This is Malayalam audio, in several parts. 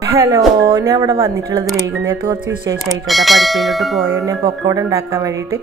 ഹലോ ഞാൻ ഇവിടെ വന്നിട്ടുള്ളത് വൈകുന്നേരത്ത് കുറച്ച് വിശേഷമായിട്ടുണ്ട് അപ്പോൾ അടുക്കളയിലോട്ട് പോയോ. ഞാൻ പൊക്കവട ഉണ്ടാക്കാൻ വേണ്ടിയിട്ട്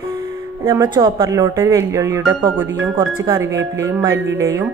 നമ്മൾ ചോപ്പറിലോട്ട് ഒരു വെല്ലുള്ളിയുടെ പകുതിയും കുറച്ച് കറിവേപ്പിലയും മല്ലിയിലയും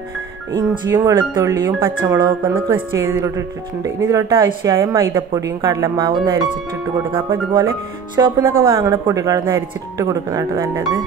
ഇഞ്ചിയും വെളുത്തുള്ളിയും പച്ചമുളകും ഒക്കെ ഒന്ന് ക്രഷ് ചെയ്ത് ഇതിലോട്ട് ഇട്ടിട്ടുണ്ട്. ഇനി ഇതിലോട്ട് ആവശ്യമായ മൈദപ്പൊടിയും കടലമാവും നരിച്ചിട്ടിട്ട് കൊടുക്കുക അപ്പോൾ ഇതുപോലെ ഷോപ്പിൽ നിന്നൊക്കെ വാങ്ങുന്ന പൊടികൾ നരിച്ചിട്ട് കൊടുക്കുന്നതാണ് നല്ലത്.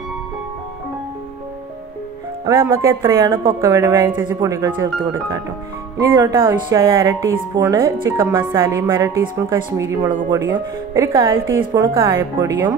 അപ്പോൾ നമുക്ക് എത്രയാണ് പൊക്കവട അനുസരിച്ച് പൊടികൾ ചേർത്ത് കൊടുക്കുക കേട്ടോ ഇനി ഇതിലോട്ട് ആവശ്യമായ അര ടീസ്പൂണ് ചിക്കൻ മസാലയും അര ടീസ്പൂൺ കശ്മീരി മുളക് പൊടിയും ഒരു കാൽ ടീസ്പൂൺ കായപ്പൊടിയും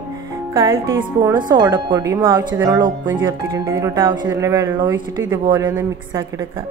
കാൽ ടീസ്പൂണ് സോഡപ്പൊടിയും ആവശ്യത്തിനുള്ള ഉപ്പും ചേർത്തിട്ടുണ്ട്. ഇതിലോട്ട് ആവശ്യത്തിനുള്ള വെള്ളം ഒഴിച്ചിട്ട് ഇതുപോലെ ഒന്ന് മിക്സ് ആക്കി എടുക്കുക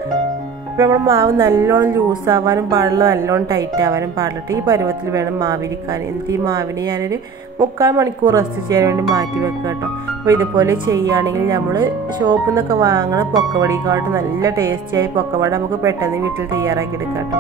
അപ്പോൾ നമ്മൾ മാവ് നല്ലോണം ലൂസ് ആവാനും പാടില്ല നല്ലോണം ടൈറ്റ് ആവാനും പാടില്ല. ഈ പരുവത്തിൽ വേണം മാവിരിക്കാൻ. എന്നിട്ട് ഈ മാവിനെ ഞാനൊരു മുക്കാൽ മണിക്കൂർ റെസ്റ്റ് ചെയ്യാൻ വേണ്ടി മാറ്റി വെക്കുക കേട്ടോ. അപ്പോൾ ഇതുപോലെ ചെയ്യുകയാണെങ്കിൽ നമ്മൾ ഷോപ്പിൽ നിന്നൊക്കെ വാങ്ങണ പൊക്കവടിക്കാട്ട് നല്ല ടേസ്റ്റിയായി പൊക്കവട നമുക്ക് പെട്ടെന്ന് വീട്ടിൽ തയ്യാറാക്കി എടുക്കാം കേട്ടോ.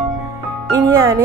ഇനി ഞാൻ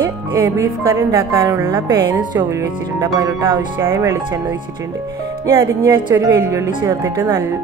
ബീഫ് കറി ഉണ്ടാക്കാനുള്ള പാന് സ്റ്റോവിൽ വെച്ചിട്ടുണ്ട്. അപ്പോൾ അതിലോട്ട് ആവശ്യമായ വെളിച്ചെണ്ണ ഒഴിച്ചിട്ടുണ്ട്. ഇനി അരിഞ്ഞ് വെച്ചൊരു വെല്ലുള്ളി ചേർത്തിട്ട് നല്ല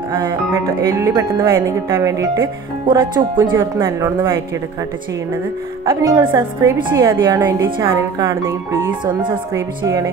എള്ളി പെട്ടെന്ന് വയന്ന് കിട്ടാൻ വേണ്ടിയിട്ട് കുറച്ച് ഉപ്പും ചേർത്ത് നല്ലോണം വയറ്റിയെടുക്കാട്ട് കേട്ടോ ചെയ്യുന്നത് അപ്പോൾ നിങ്ങൾ സബ്സ്ക്രൈബ് ചെയ്യാതെയാണോ എന്റെ ചാനൽ കാണുന്നതെങ്കിൽ പ്ലീസ് ഒന്ന് സബ്സ്ക്രൈബ് ചെയ്യണേ.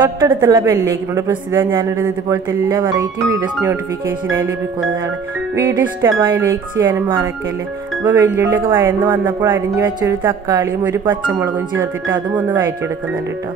തൊട്ടടുത്തുള്ള ബെല്ലേക്കിലൂടെ പ്രസിദ്ധ ഞാനിടുന്നത് ഇതുപോലത്തെ എല്ലാ വെറൈറ്റി വീഡിയോസ് നോട്ടിഫിക്കേഷനായി ലഭിക്കുന്നതാണ്. വീഡിയോ ഇഷ്ടമായി ലൈക്ക് ചെയ്യാനും മറക്കല്ലേ. അപ്പോൾ വെല്ലുള്ളിയൊക്കെ വയന്ന് വന്നപ്പോൾ അരിഞ്ഞു വെച്ചൊരു തക്കാളിയും ഒരു പച്ചമുളകും ചേർത്തിട്ട് അതും ഒന്ന് വയറ്റിയെടുക്കുന്നുണ്ട് കേട്ടോ.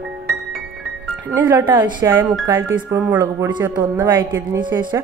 ഇനി ഇതിലോട്ട് ആവശ്യമായ മുക്കാൽ ടീസ്പൂൺ മുളക് പൊടി ചേർത്ത് ഒന്ന് വയറ്റിയതിന് ശേഷം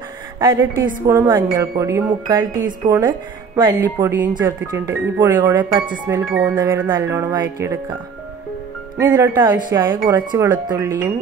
അര ടീസ്പൂൺ മഞ്ഞൾപ്പൊടിയും മുക്കാൽ ടീസ്പൂണ് മല്ലിപ്പൊടിയും ചേർത്തിട്ടുണ്ട്. ഈ പൊടികളുടെ പച്ച സ്മെൽ പോകുന്നവരെ നല്ലോണം വയറ്റിയെടുക്കുക. ഇനി ഇതിലോട്ട് ആവശ്യമായ കുറച്ച് വെളുത്തുള്ളിയും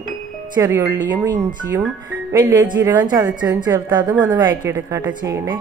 ചെറിയുള്ളിയും ഇഞ്ചിയും വലിയ ജീരകം ചതച്ചതും ചേർത്ത് അതും ഒന്ന് വയറ്റിയെടുക്കുക കേട്ടോ ചെയ്യണേ.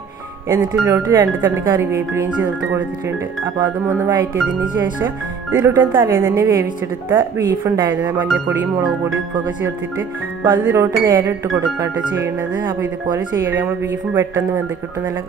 എന്നിട്ട് ഇതിലോട്ട് രണ്ട് തണ്ടി കറിവേപ്പിലയും ചേർത്ത് കൊടുത്തിട്ടുണ്ട്. അപ്പോൾ അതും ഒന്ന് വയറ്റിയതിന് ശേഷം ഇതിലോട്ട് തലേന്ന് തന്നെ വേവിച്ചെടുത്ത ബീഫ് ഉണ്ടായിരുന്നു. മഞ്ഞൾപ്പൊടിയും മുളക് പൊടിയും ഉപ്പൊക്കെ ചേർത്തിട്ട് അപ്പോൾ അത് ഇതിലോട്ട് നേരെ ഇട്ട് കൊടുക്കാട്ടോ ചെയ്യണത്. അപ്പോൾ ഇതുപോലെ ചെയ്യണേ നമ്മൾ ബീഫും പെട്ടെന്ന് വെന്ത് കിട്ടും നല്ല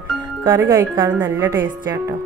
കറി കഴിക്കാനും നല്ല ടേസ്റ്റ് ആട്ടോ.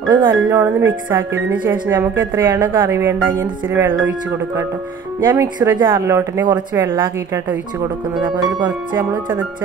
അപ്പോൾ നല്ലോണം മിക്സ് ആക്കിയതിന് ശേഷം നമുക്ക് എത്രയാണ് കറി വേണ്ട അതിനനുസരിച്ച് വെള്ളം ഒഴിച്ച് കൊടുക്കുക കേട്ടോ. ഞാൻ മിക്സർ ജാറിലോട്ട് തന്നെ കുറച്ച് വെള്ളമാക്കിയിട്ടാണ് ഒഴിച്ച് കൊടുക്കുന്നത്. അപ്പോൾ അതിൽ കുറച്ച് നമ്മൾ ചതച്ച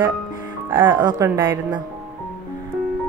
ഒക്കെ ഉണ്ടായിരുന്നു.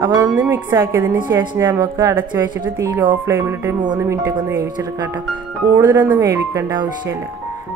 അപ്പോൾ ഒന്ന് മിക്സ് ആക്കിയതിന് ശേഷം നമുക്ക് അടച്ചു വെച്ചിട്ട് തീ ലോ ഫ്ലെയിമിലിട്ട് മൂന്ന് മിനിറ്റ് ഒക്കെ ഒന്ന് വേവിച്ചെടുക്കാം കേട്ടോ. കൂടുതലൊന്നും വേവിക്കേണ്ട ആവശ്യമില്ല.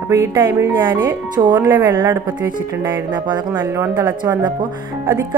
അപ്പോൾ ഈ ടൈമിൽ ഞാൻ ചോറിലെ വെള്ളം അടുപ്പത്ത് വെച്ചിട്ടുണ്ടായിരുന്നു. അപ്പോൾ അതൊക്കെ നല്ലോണം തിളച്ച് വന്നപ്പോൾ അതിക്ക്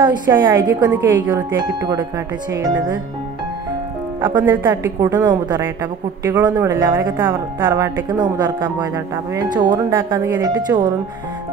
അരിയൊക്കെ ഒന്ന് കേക്ക് വൃത്തിയാക്കി ഇട്ട് കൊടുക്കുക കേട്ടോ ചെയ്യുന്നത് അപ്പം എന്തെങ്കിലും തട്ടിക്കൂട്ട് നോമ്പ് തുറയട്ടെ. അപ്പോൾ കുട്ടികളൊന്നും വിടില്ല അവരൊക്കെ തറവാട്ടേക്ക് നോമ്പ് തുറക്കാൻ പോയതാട്ടോ. അപ്പോൾ ഞാൻ ചോറുണ്ടാക്കാന്ന് കരുതിയിട്ട് ചോറും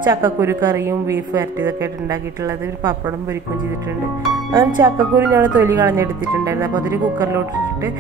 ചക്കക്കുരു കറിയും ബീഫ് വരട്ടിയതൊക്കെ ആയിട്ട് ഉണ്ടാക്കിയിട്ടുള്ളത്. ഒരു പപ്പടം പൊരിക്കുകയും ചെയ്തിട്ടുണ്ട്. അങ്ങനെ ചക്കക്കുരു ഞങ്ങൾ തൊലി കളഞ്ഞെടുത്തിട്ടുണ്ടായിരുന്നു. അപ്പോൾ അതൊരു കുക്കറിലോട്ടിട്ട്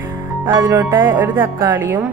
അതിലോട്ട് ഒരു തക്കാളിയും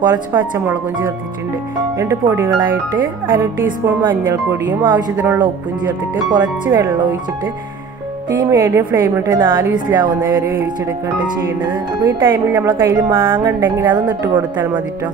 കുറച്ച് പച്ചമുളകും ചേർത്തിട്ടുണ്ട്. രണ്ട് പൊടികളായിട്ട് അര ടീസ്പൂൺ മഞ്ഞൾപ്പൊടിയും ആവശ്യത്തിനുള്ള ഉപ്പും ചേർത്തിട്ട് കുറച്ച് വെള്ളം ഒഴിച്ചിട്ട് തീ മീഡിയം ഫ്ലെയിമിലിട്ട് നാല് വിസിലാവുന്ന വരെ വേവിച്ചെടുക്കുകയാണ് ചെയ്യുന്നത് അപ്പോൾ ഈ ടൈമിൽ നമ്മളെ കയ്യിൽ മാങ്ങ ഉണ്ടെങ്കിൽ അതൊന്ന് ഇട്ട് കൊടുത്താൽ മതി കേട്ടോ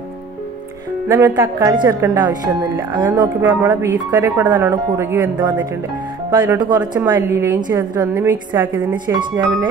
നമ്മൾ തക്കാളി ചേർക്കേണ്ട ആവശ്യമൊന്നുമില്ല. അങ്ങനെ നോക്കിയപ്പോൾ നമ്മളെ ബീഫ് കറി കൂടെ നല്ലോണം കുറുകി വെന്ത് വന്നിട്ടുണ്ട്. അപ്പോൾ അതിലോട്ട് കുറച്ച് മല്ലിയിലയും ചേർത്തിട്ട് ഒന്ന് മിക്സ് ആക്കിയതിന് ശേഷം ഞാൻ പിന്നെ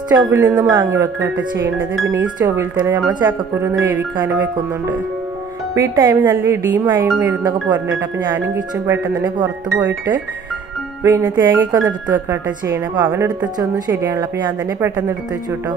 സ്റ്റോവിൽ നിന്ന് വാങ്ങി വെക്കുകട്ടോ ചെയ്യേണ്ടത് പിന്നെ ഈ സ്റ്റോവിൽ തന്നെ നമ്മൾ ചക്കക്കുരു ഒന്ന് വേവിക്കാനും വെക്കുന്നുണ്ട്. അപ്പോൾ ഈ ടൈമിൽ നല്ല ഇടിയും മഴയും വരുന്നൊക്കെ പോരുന്നുണ്ട് അപ്പോൾ ഞാനും കിച്ചും പെട്ടെന്ന് തന്നെ പുറത്ത് പോയിട്ട് പിന്നെ തേങ്ങയൊക്കെ എടുത്ത് വെക്കുക കേട്ടോ ചെയ്യണം. അപ്പോൾ അവൻ എടുത്ത് വെച്ചൊന്നും ശരിയാണല്ലോ അപ്പോൾ ഞാൻ തന്നെ പെട്ടെന്ന് എടുത്ത് വെച്ചു കേട്ടോ.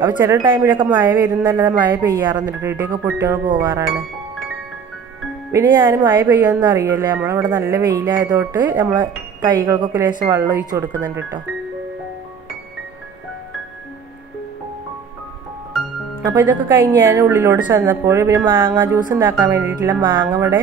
അപ്പോൾ ചില ടൈമിലൊക്കെ മഴ വരുന്നല്ലാതെ മഴ പെയ്യാറൊന്നുമില്ല ഇടിയൊക്കെ പൊട്ടികൾ പോവാറാണ്. പിന്നെ ഞാൻ മഴ പെയ്യുമെന്ന് അറിയില്ല. നമ്മളിവിടെ നല്ല വെയിലായതുകൊണ്ട് നമ്മൾ തൈകൾക്കൊക്കെ ലേശം വെള്ളം ഒഴിച്ചു കൊടുക്കുന്നുണ്ട് കേട്ടോ. അപ്പോൾ ഇതൊക്കെ കഴിഞ്ഞ് ഞാൻ ഉള്ളിലോട്ട് ചെന്നപ്പോൾ പിന്നെ മാങ്ങ ജ്യൂസ് ഉണ്ടാക്കാൻ വേണ്ടിയിട്ടുള്ള മാങ്ങ ഇവിടെ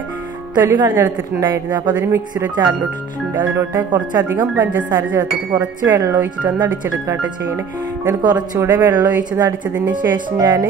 തൊലി കളഞ്ഞെടുത്തിട്ടുണ്ടായിരുന്നു. അപ്പോൾ അതിന് മിക്സിയുടെ ചാറിലിട്ടിട്ടുണ്ട് അതിലോട്ട് കുറച്ചധികം പഞ്ചസാര ചേർത്തിട്ട് കുറച്ച് വെള്ളം ഒഴിച്ചിട്ട് ഒന്ന് അടിച്ചെടുക്കാട്ടോ ചെയ്യണേ. എന്നിട്ട് കുറച്ചുകൂടെ വെള്ളം ഒഴിച്ചൊന്ന് അടിച്ചതിന് ശേഷം ഞാൻ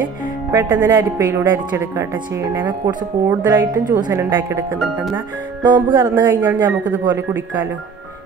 പെട്ടെന്ന് തന്നെ അരിപ്പയിലൂടെ അരിച്ചെടുക്കാട്ടോ ചെയ്യണേ. അപ്പോൾ കുറച്ച് കൂടുതലായിട്ടും ജ്യൂസ് തന്നെ ഉണ്ടാക്കിയെടുക്കുന്നുണ്ട്. എന്നാൽ നോമ്പ് കറന്നു കഴിഞ്ഞാൽ നമുക്കിതുപോലെ കുടിക്കാമല്ലോ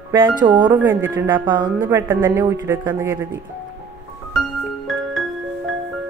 അപ്പോൾ ഞാൻ ചോറ് വെന്തിട്ടുണ്ട്. അപ്പോൾ അതൊന്ന് പെട്ടെന്ന് തന്നെ ഊറ്റിയെടുക്കാമെന്ന് കരുതി.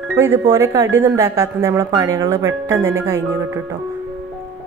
അപ്പോൾ ഇതുപോലെ കടിയൊന്നും ഉണ്ടാക്കാത്ത നമ്മളെ പണികൾ പെട്ടെന്ന് തന്നെ കഴിഞ്ഞ് കിട്ടും കേട്ടോ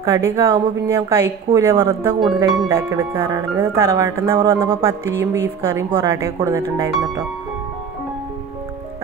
കടിയൊക്കെ ആകുമ്പോൾ പിന്നെ ഞാൻ കഴിക്കൂല. വെറുതെ കൂടുതലായിട്ട് ഉണ്ടാക്കിയെടുക്കാറാണ്. പിന്നെ തറവാട്ടിൽ നിന്ന് അവർ വന്നപ്പോൾ പത്തിരിയും ബീഫ് കറിയും പൊറാട്ടയൊക്കെ കൊടുത്തിട്ടുണ്ടായിരുന്നു കേട്ടോ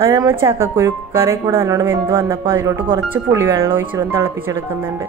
അങ്ങനെ നമ്മൾ ചക്കക്കുരു കറിയൊക്കെ കൂടെ നല്ലോണം വെന്ത് വന്നപ്പോൾ അതിലോട്ട് കുറച്ച് പുളിവെള്ളം ഒഴിച്ചിട്ടൊന്ന് തിളപ്പിച്ചെടുക്കുന്നുണ്ട്.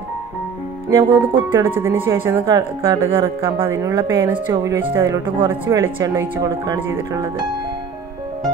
നമുക്കത് കുത്തിയടച്ചതിന് ശേഷം കടുക് ഇറക്കാം അപ്പോൾ അതിനുള്ള പേന സ്റ്റോവിൽ വെച്ചിട്ട് അതിലോട്ട് കുറച്ച് വെളിച്ചെണ്ണ ഒഴിച്ച് കൊടുക്കുകയാണ് ചെയ്തിട്ടുള്ളത്.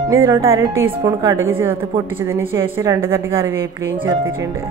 ഇനി ഇതിലോട്ട് അര ടീസ്പൂൺ കടുക് ചേർത്ത് പൊട്ടിച്ചതിന് ശേഷം രണ്ട് തട്ടി കറിവേപ്പിലയും ചേർത്തിട്ടുണ്ട്.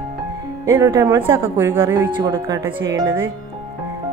ഇതിലോട്ട് നമ്മൾ ചക്കക്കുരു കറി ഒഴിച്ച് കൊടുക്കാട്ടെ ചെയ്യണത്.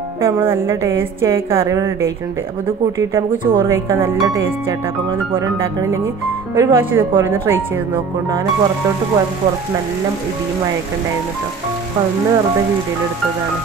അപ്പോൾ നമ്മൾ നല്ല ടേസ്റ്റി ആയ കറി റെഡി ആയിട്ടുണ്ട്. അപ്പോൾ ഇത് കൂട്ടിയിട്ട് നമുക്ക് ചോറ് കഴിക്കാൻ നല്ല ടേസ്റ്റ് ആട്ടോ. അപ്പോൾ നമ്മൾ ഇതുപോലെ ഉണ്ടാക്കണില്ലെങ്കിൽ ഒരു പ്രാവശ്യം ഇതുപോലെ ഒന്ന് ട്രൈ ചെയ്ത് നോക്കുന്നുണ്ട്. അങ്ങനെ പുറത്തോട്ട് പോയപ്പോൾ പുറത്ത് നല്ല ഇടിയും മഴയൊക്കെ ഉണ്ടായിരുന്നു കേട്ടോ അപ്പോൾ അതൊന്ന് വെറുതെ വീഡിയോയിൽ എടുത്തതാണ്.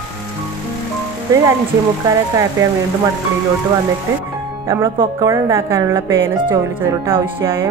ഒരു അഞ്ചേ മുക്കാലൊക്കെ ആയപ്പോൾ ഞാൻ വീണ്ടും അടുക്കളയിലോട്ട് വന്നിട്ട് നമ്മൾ പൊക്കവട ഉണ്ടാക്കാനുള്ള പേന സ്റ്റോവിൽ ചെറുട്ട് ആവശ്യമായ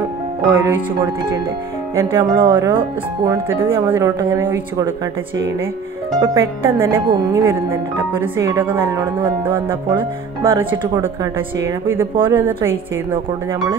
ഓയിൽ ഒഴിച്ച് കൊടുത്തിട്ടുണ്ട്. എന്നിട്ട് നമ്മൾ ഓരോ സ്പൂൺ എടുത്തിട്ട് നമ്മൾ ഇതിലോട്ട് ഇങ്ങനെ ഒഴിച്ച് കൊടുക്കട്ടെ ചെയ്യണേ. അപ്പോൾ പെട്ടെന്ന് തന്നെ പൊങ്ങി വരുന്നുണ്ട് കേട്ടോ. അപ്പോൾ ഒരു സൈഡൊക്കെ നല്ലോണം വന്ന് വന്നപ്പോൾ മറിച്ചിട്ട് കൊടുക്കട്ടെ ചെയ്യണം. അപ്പോൾ ഇതുപോലെ ഒന്ന് ട്രൈ ചെയ്ത് നോക്കൊണ്ട് നമ്മൾ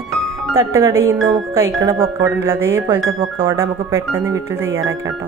തട്ടുകടയിൽ നിന്ന് നമുക്ക് കഴിക്കണ പൊക്കവട ഉണ്ടല്ലോ അതേപോലത്തെ പൊക്കവട നമുക്ക് പെട്ടെന്ന് വീട്ടിൽ തയ്യാറാക്കാം കേട്ടോ.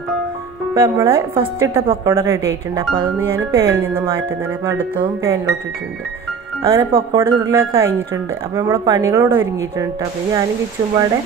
അപ്പോൾ നമ്മൾ ഫസ്റ്റ് ഇട്ട പൊക്കവട റെഡി ആയിട്ടുണ്ട്. അപ്പോൾ അതൊന്ന് ഞാൻ പേനിൽ നിന്ന് മാറ്റുന്നുണ്ട്. അപ്പോൾ അടുത്തതും പേനിലോട്ടിട്ടുണ്ട് അങ്ങനെ പൊക്കവട ചുടലൊക്കെ കഴിഞ്ഞിട്ടുണ്ട്. അപ്പോൾ നമ്മളെ പണികളോട് ഒരുങ്ങിയിട്ടുണ്ട് അപ്പോൾ ഞാനും കിച്ചുമ്പാടെ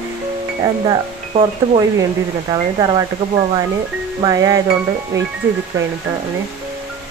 എന്താ പുറത്ത് പോയി വേണ്ടിയിരുന്നു കേട്ടോ. അവന് തറവാട്ടിക്ക് പോകാൻ മഴ ആയതുകൊണ്ട് വെയിറ്റ് ചെയ്തിരിക്കുകയാണ് കേട്ടോ അവന്.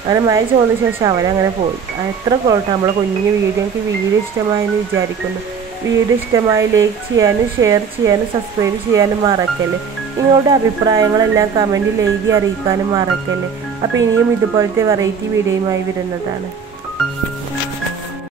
അങ്ങനെ മഴ ചോദിച്ച ശേഷം അവനങ്ങനെ പോയി. എത്ര കൊള്ളട്ടെ നമ്മളെ കുഞ്ഞു വീഡിയോ എനിക്ക് വീഡിയോ ഇഷ്ടമായെന്ന് വിചാരിക്കുന്നു. വീട് ഇഷ്ടമായി ലൈക്ക് ചെയ്യാനും ഷെയർ ചെയ്യാനും സബ്സ്ക്രൈബ് ചെയ്യാനും മറക്കല്ലേ. നിങ്ങളുടെ അഭിപ്രായങ്ങളെല്ലാം കമന്റിൽ എഴുതി അറിയിക്കാനും മറക്കല്ലേ. അപ്പോൾ ഇനിയും ഇതുപോലത്തെ വെറൈറ്റി വീഡിയോയുമായി വരുന്നതാണ്.